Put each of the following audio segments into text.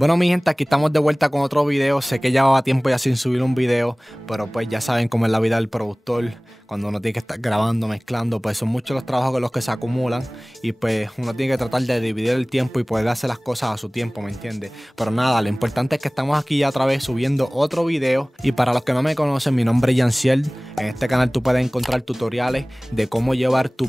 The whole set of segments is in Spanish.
Bueno mi gente, aquí estamos de vuelta con otro video. Sé que llevaba tiempo ya sin subir un video, pero pues ya saben cómo es la vida del productor. Cuando uno tiene que estar grabando, mezclando, pues son muchos los trabajos con los que se acumulan y pues uno tiene que tratar de dividir el tiempo y poder hacer las cosas a su tiempo, ¿me entiendes? Pero nada, lo importante es que estamos aquí ya otra vez subiendo otro video y para los que no me conocen, mi nombre es Yanciel. En este canal tú puedes encontrar tutoriales de cómo llevar tu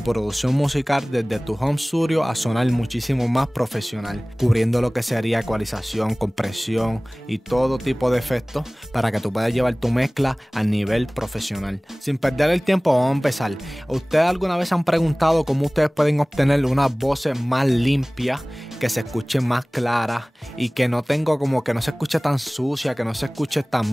producción musical desde tu home studio a sonar muchísimo más profesional, cubriendo lo que sería ecualización compresión y todo tipo de efectos para que tú puedas llevar tu mezcla a nivel profesional. Sin perder el tiempo, vamos a empezar. ¿Ustedes alguna vez han preguntado cómo ustedes pueden obtener unas voces más limpias, que se escuchen más claras y que no tengo como que no se escuche tan sucia, que no se escuche tan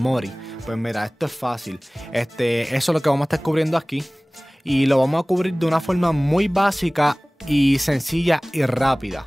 mori? Pues mira, esto es fácil. Este, eso es lo que vamos a estar cubriendo aquí y lo vamos a cubrir de una forma muy básica y sencilla y rápida.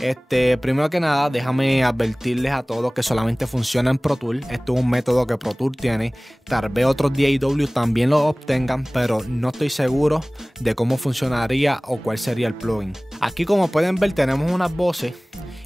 Este, primero que nada, déjame advertirles a todos que solamente funciona en Pro Tool. Esto es un método que Pro Tool tiene. Tal vez otros DAW también lo obtengan, pero no estoy seguro de cómo funcionaría o cuál sería el plugin. Aquí como pueden ver tenemos unas voces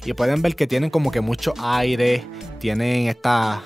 y pueden ver que tienen como que mucho aire, tienen esta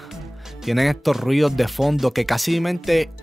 tienen estos ruidos de fondo que casi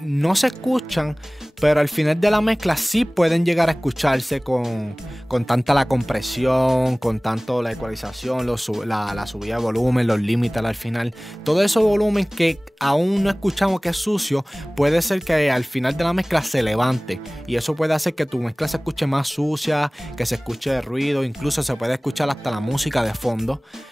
no se escuchan, pero al final de la mezcla sí pueden llegar a escucharse con, con tanta la compresión, con tanto la ecualización, la, subida de volumen, los límites al final. Todo ese volumen que aún no escuchamos que es sucio, puede ser que al final de la mezcla se levante. Y eso puede hacer que tu mezcla se escuche más sucia, que se escuche de ruido, incluso se puede escuchar hasta la música de fondo,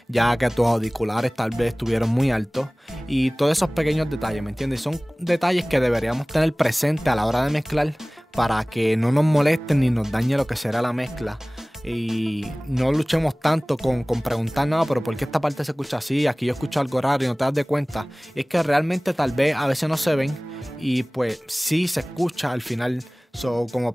ya que tus auriculares tal vez estuvieron muy altos. Y todos esos pequeños detalles, ¿me entiendes? Son detalles que deberíamos tener presente a la hora de mezclar para que no nos molesten ni nos dañe lo que será la mezcla. Y no luchemos tanto con, preguntar nada, pero ¿por qué esta parte se escucha así? Aquí yo escucho algo raro y no te das de cuenta. es que realmente tal vez a veces no se ven y pues sí se escucha al final. So, como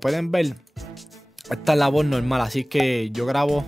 pueden ver, esta es la voz normal, así que yo grabo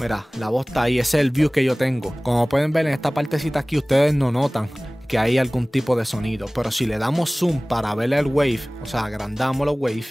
Mira, la voz está ahí, ese es el view que yo tengo. Como pueden ver en esta partecita aquí, ustedes no notan que hay algún tipo de sonido. Pero si le damos zoom para ver el wave, o sea, agrandamos los wave,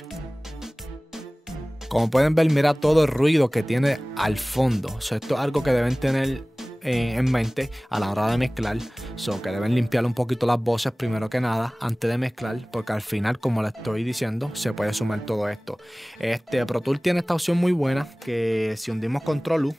como pueden ver, mira todo el ruido que tiene al fondo. Esto es algo que deben tener eh, en mente a la hora de mezclar. So, que deben limpiar un poquito las voces primero que nada antes de mezclar, porque al final, como les estoy diciendo, se puede sumar todo esto. Este Pro Tool tiene esta opción muy buena que si hundimos Control U,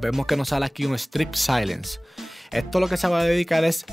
vemos que nos sale aquí un Strip Silence. Esto lo que se va a dedicar es,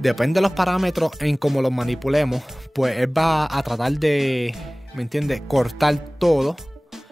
depende de los parámetros en cómo los manipulemos, pues él va a tratar de, ¿me entiendes? Cortar todo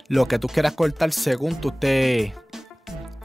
lo que tú quieras cortar según tú estés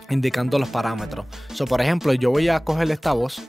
indicando los parámetros. So, por ejemplo, yo voy a coger esta voz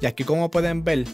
y aquí como pueden ver,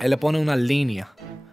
él le pone una línea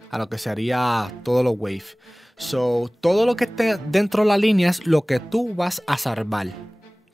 a lo que sería todos los waves. So, todo lo que esté dentro de la línea es lo que tú vas a salvar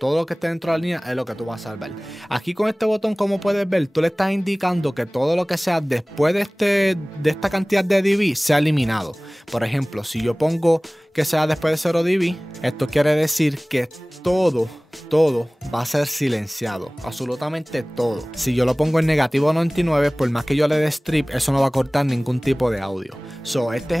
todo lo que esté dentro de la línea es lo que tú vas a salvar. Aquí con este botón, como puedes ver, tú le estás indicando que todo lo que sea después de, este, de esta cantidad de dB sea eliminado. Por ejemplo, si yo pongo que sea después de 0 dB, esto quiere decir que todo, todo va a ser silenciado. Absolutamente todo. Si yo lo pongo en negativo 99, por más que yo le dé strip, eso no va a cortar ningún tipo de audio. So, este es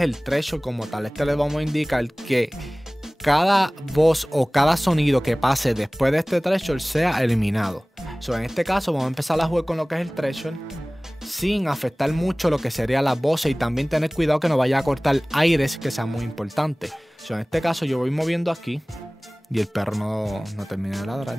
el threshold como tal. Este le vamos a indicar que cada voz o cada sonido que pase después de este threshold sea eliminado. So, en este caso vamos a empezar a jugar con lo que es el threshold sin afectar mucho lo que sería la voz y también tener cuidado que no vaya a cortar aires que sea muy importante. So, en este caso yo voy moviendo aquí y el perro no, no termina de ladrar.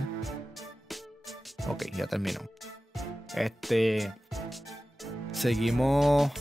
Ok, ya terminó. Este. Seguimos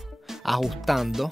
ajustando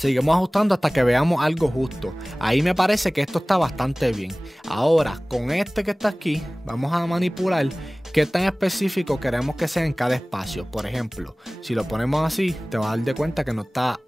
Seguimos ajustando hasta que veamos algo justo. Ahí me parece que esto está bastante bien. Ahora, con este que está aquí, vamos a manipular qué tan específico queremos que sea en cada espacio. Por ejemplo, si lo ponemos así, te vas a dar de cuenta que no está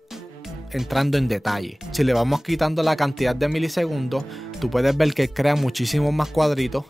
entrando en detalle. Si le vamos quitando la cantidad de milisegundos, tú puedes ver que crea muchísimos más cuadritos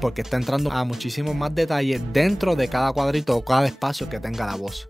porque está entrando a muchísimos más detalles dentro de cada cuadrito o cada espacio que tenga la voz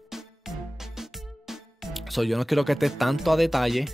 yo no quiero que esté tanto a detalle.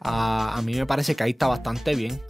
A, mí me parece que ahí está bastante bien.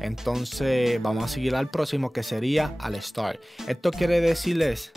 Entonces vamos a seguir al próximo que sería al start. Esto quiere decirles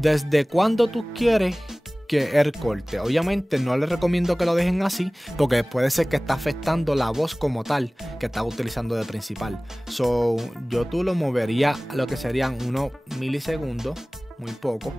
desde cuándo tú quieres cualquier corte. Obviamente no les recomiendo que lo dejen así porque puede ser que está afectando la voz como tal que está utilizando de principal. So, yo tú lo movería a lo que serían unos milisegundos, muy poco,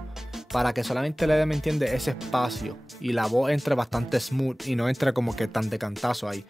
para que solamente le dé, me entiende, ese espacio y la voz entre bastante smooth y no entre como que tan de cantazo ahí.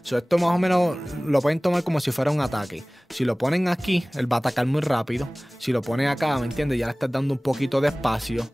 So, esto más o menos lo pueden tomar como si fuera un ataque. Si lo ponen aquí, él va a atacar muy rápido. Si lo ponen acá, ¿me entiende, Ya le estás dando un poquito de espacio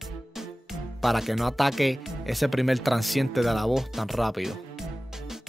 para que no ataque ese primer transiente de la voz tan rápido.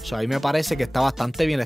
So, ahí me parece que está bastante bien, le,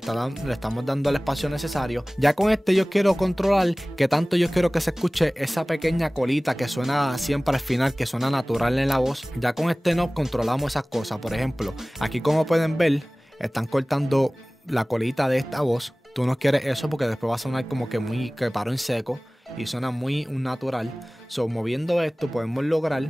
estamos dando el espacio necesario. Ya con este yo quiero controlar que tanto yo quiero que se escuche esa pequeña colita que suena siempre al final, que suena natural en la voz. Ya con este no controlamos esas cosas. Por ejemplo, aquí como pueden ver, están cortando la colita de esta voz. Tú no quieres eso porque después va a sonar como que muy que paro en seco y suena muy natural. So, moviendo esto podemos lograr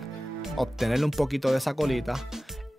obtener un poquito de esa colita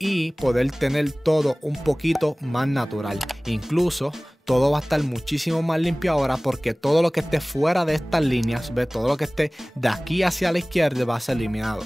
y poder tener todo un poquito más natural. Incluso todo va a estar muchísimo más limpio ahora porque todo lo que esté fuera de estas líneas, ve todo lo que esté de aquí hacia la izquierda va a ser eliminado.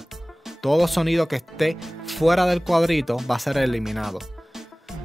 Todo sonido que esté fuera del cuadrito va a ser eliminado.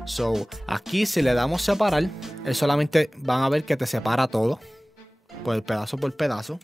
So, aquí si le damos separar, él solamente van a ver que te separa todo, por pedazo por pedazo.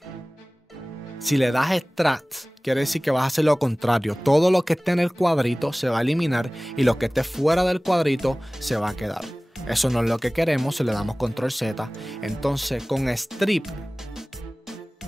Si le das extract, quiere decir que vas a hacer lo contrario. Todo lo que esté en el cuadrito se va a eliminar y lo que esté fuera del cuadrito se va a quedar. Eso no es lo que queremos le damos control Z. Entonces con strip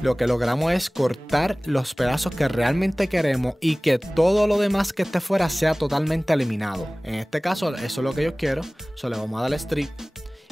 lo que logramos es cortar los pedazos que realmente queremos y que todo lo demás que esté fuera sea totalmente eliminado. En este caso, eso es lo que yo quiero. Solo le vamos a dar strip.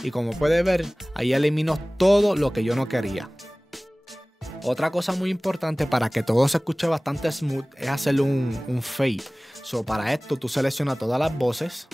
Y como puede ver, ahí elimino todo lo que yo no quería. Otra cosa muy importante para que todo se escuche bastante smooth es hacerle un, fade. So, para esto tú seleccionas todas las voces,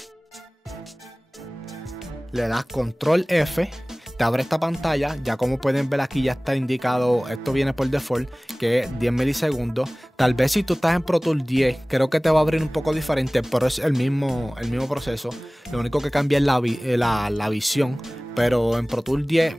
le das control F, te abre esta pantalla, ya como pueden ver aquí ya está indicado, esto viene por default, que es 10 milisegundos. Tal vez si tú estás en Pro Tools 10, creo que te va a abrir un poco diferente, pero es el mismo, el mismo proceso. Lo único que cambia es la, eh, la, la visión, pero en Pro Tools 10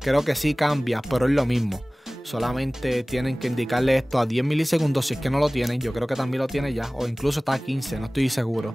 creo que sí cambia, pero es lo mismo. Solamente tienen que indicarle esto a 10 milisegundos si es que no lo tienen. Yo creo que también lo tiene ya. O incluso está a 15, no estoy seguro.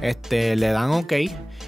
Este, le dan OK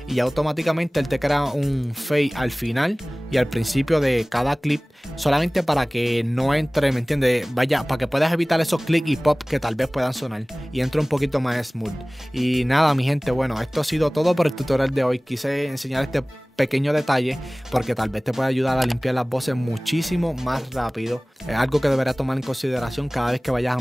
y automáticamente él te crea un fade al final y al principio de cada clip solamente para que no entre, ¿me entiendes? Vaya, para que puedas evitar esos clics y pop que tal vez puedan sonar y entre un poquito más smooth. Y nada, mi gente, bueno, esto ha sido todo por el tutorial de hoy. Quise enseñar este pequeño detalle porque tal vez te pueda ayudar a limpiar las voces muchísimo más rápido. Es algo que deberás tomar en consideración cada vez que vayas a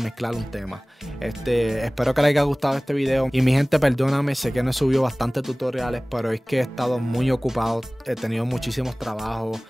mezclar un tema. Este, espero que les haya gustado este video. Y mi gente, perdóname, sé que no he subido bastantes tutoriales, pero es que he estado muy ocupado. He tenido muchísimos trabajos,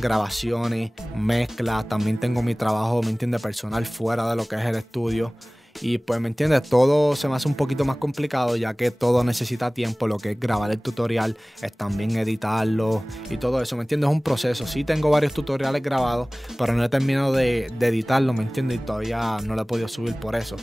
grabaciones, mezclas. También tengo mi trabajo, me entiende, personal fuera de lo que es el estudio. Y pues me entiendes, todo se me hace un poquito más complicado ya que todo necesita tiempo, lo que es grabar el tutorial, es también editarlo y todo eso, ¿me entiendes? Es un proceso. Sí tengo varios tutoriales grabados, pero no he terminado de, de editarlo, ¿me entiendes? Y todavía no lo he podido subir por eso.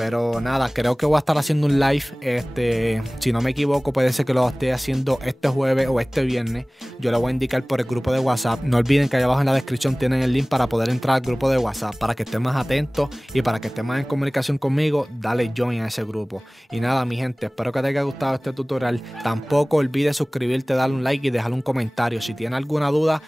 Pero nada, creo que voy a estar haciendo un live. Este, si no me equivoco, puede ser que lo esté haciendo este jueves o este viernes. Yo lo voy a indicar por el grupo de WhatsApp. No olviden que allá abajo en la descripción tienen el link para poder entrar al grupo de WhatsApp. Para que estén más atentos y para que estén más en comunicación conmigo, dale join a ese grupo. Y nada, mi gente, espero que te haya gustado este tutorial. Tampoco olvides suscribirte, darle un like y dejar un comentario. Si tienes alguna duda,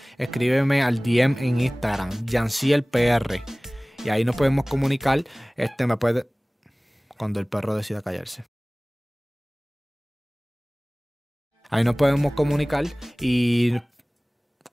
escríbeme al DM en Instagram, PR Y ahí nos podemos comunicar. Este me puede cuando el perro decida callarse. Ahí nos podemos comunicar y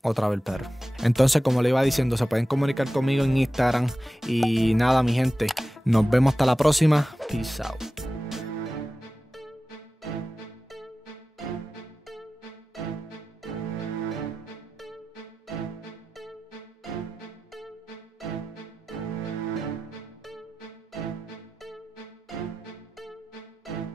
otra vez el perro. Entonces, como le iba diciendo, se pueden comunicar conmigo en Instagram. Y nada, mi gente, nos vemos hasta la próxima. Peace out.